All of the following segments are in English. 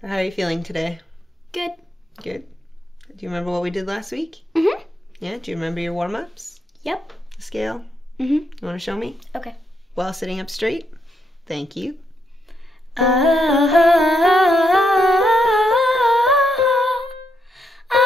So how are you feeling today? Good. Good. Do you remember what we did last week? Mhm. Yeah. Do you remember your warm ups? Yep. The scale. Mhm. You want to show me? Okay. While sitting up straight. Thank you. Ah, ah, ah,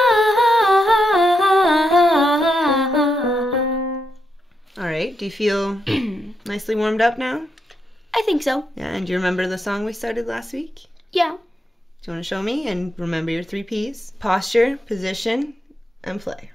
All right. Do you feel nicely warmed up now? I think so. Yeah. And do you remember the song we started last week? Yeah. Do you want to show me? And remember your three P's posture, position, and play.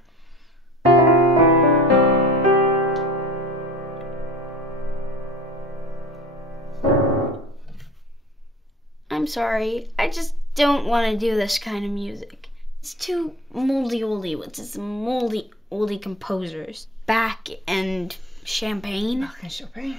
I'm sorry. I just don't want to do this kind of music. It's too moldy oldy with this moldy oldie composers. Bach and champagne. Okay, Chopin.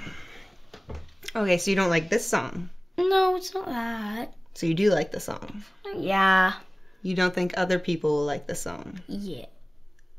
Okay, so you don't like this song. No, it's not that. So you do like the song. Yeah. You don't think other people will like the song. Yeah.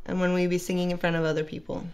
And when will you be singing in front of other people?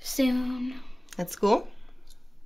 Soon. At school?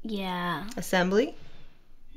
Yeah. Assembly?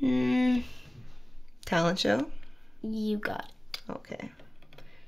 Mm, Talent show? you got it. Okay.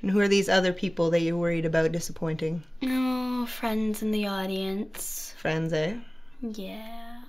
And who are these other people that you're worried about disappointing? Oh, friends in the audience. Friends, eh? Yeah.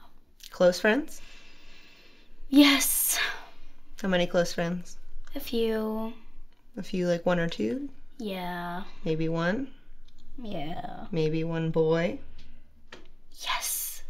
Close friends? Yes. How many close friends? A few. A few, like one or two? Yeah. Maybe one? Yeah. Maybe one boy? Yes.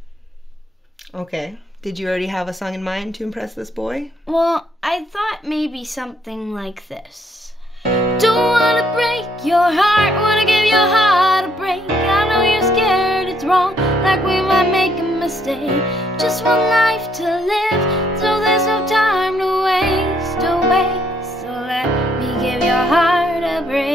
Okay. Did you already have a song in mind to impress this boy? Well, I thought maybe something like this. Don't wanna break your heart, wanna give your heart a break. I know you're scared it's wrong, like we might make a mistake. Just one life to live,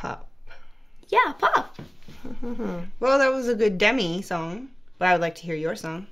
pop. Yeah, pop. well, that was a good Demi song, but I would like to hear your song.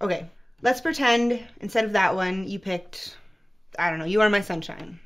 Okay, let's pretend instead of that one, you picked, I don't know, You Are My Sunshine.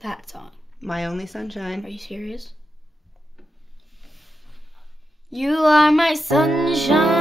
That song. My Only Sunshine. Are you serious? You are my sunshine,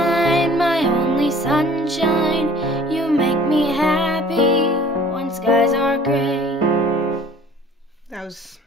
That was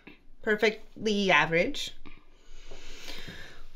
perfectly average.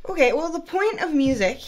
Okay, well, the point of music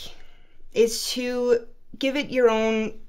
is to give it your own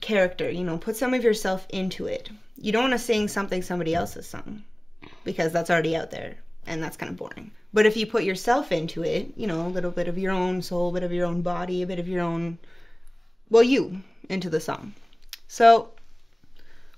character, you know, put some of yourself into it. You don't want to sing something somebody else has sung because that's already out there and that's kind of boring. But if you put yourself into it, you know, a little bit of your own soul, a bit of your own body, a bit of your own, well, you into the song. So,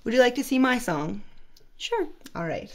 would you like to see my song? Sure. All right.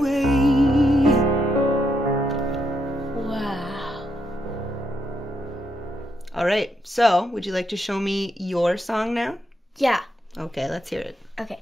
All right. So, would you like to show me your song now? Yeah. Okay, let's hear it. Okay.